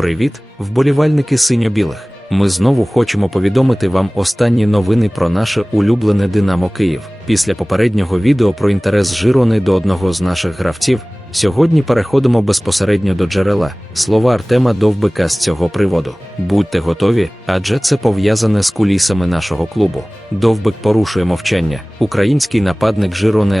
Привіт, вболівальники синьо-білих. Ми знову хочемо повідомити вам останні новини про наше улюблене Динамо Київ. Після попереднього відео про інтерес Жирони до одного з наших гравців. Сьогодні переходимо безпосередньо до джерела. Слова Артема Довбика з цього приводу. Будьте готові, адже це пов'язане з кулісами нашого клубу. Довбик порушує мовчання. Український нападник Жирони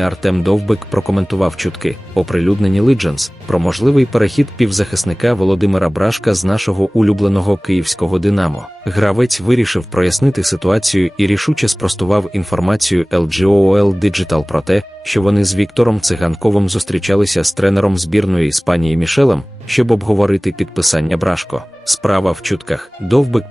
Артем Довбик прокоментував чутки, оприлюднені Legends, про можливий перехід півзахисника Володимира Брашка з нашого улюбленого київського Динамо. Гравець вирішив прояснити ситуацію і рішуче спростував інформацію LGOL Digital про те, що вони з Віктором Циганковим зустрічалися з тренером збірної Іспанії Мішелем, щоб обговорити підписання Брашко. Справа в чутках. Довбик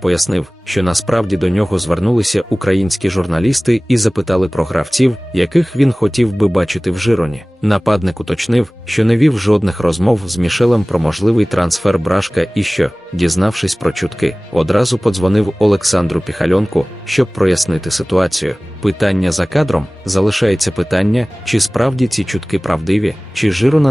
пояснив, що насправді до нього звернулися українські журналісти і запитали про гравців, яких він хотів би бачити в Жироні. Нападник уточнив, що не вів жодних розмов з Мішелем про можливий трансфер Брашка і що, дізнавшись про чутки, одразу подзвонив Олександру Піхальонку, щоб прояснити ситуацію. Питання за кадром залишається питання, чи справді ці чутки правдиві, чи Жирона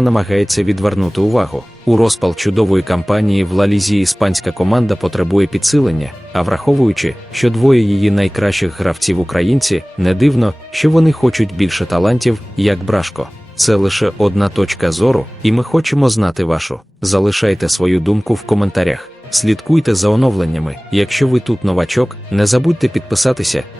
намагається відвернути увагу. У розпал чудової кампанії в Лалізі іспанська команда потребує підсилення, а враховуючи, що двоє її найкращих гравців українці, не дивно, що вони хочуть більше талантів, як Брашко. Це лише одна точка зору, і ми хочемо знати вашу. Залишайте свою думку в коментарях. Слідкуйте за оновленнями. Якщо ви тут новачок, не забудьте підписатися,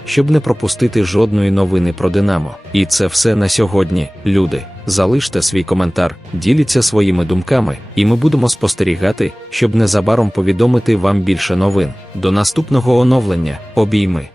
щоб не пропустити жодної новини про Динамо. І це все на сьогодні, люди. Залиште свій коментар, діліться своїми думками, і ми будемо спостерігати, щоб незабаром повідомити вам більше новин. До наступного оновлення. Обійми.